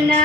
না।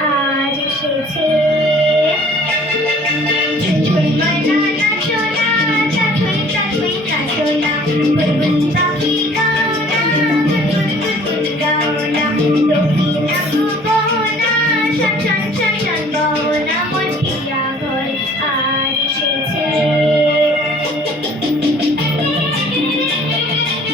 আজ এসেছে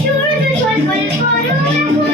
সূর্য ছলমল করো এখন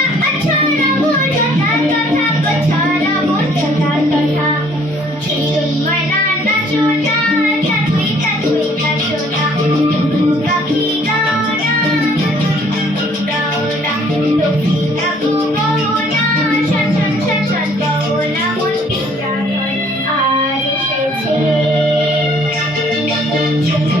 Thank you.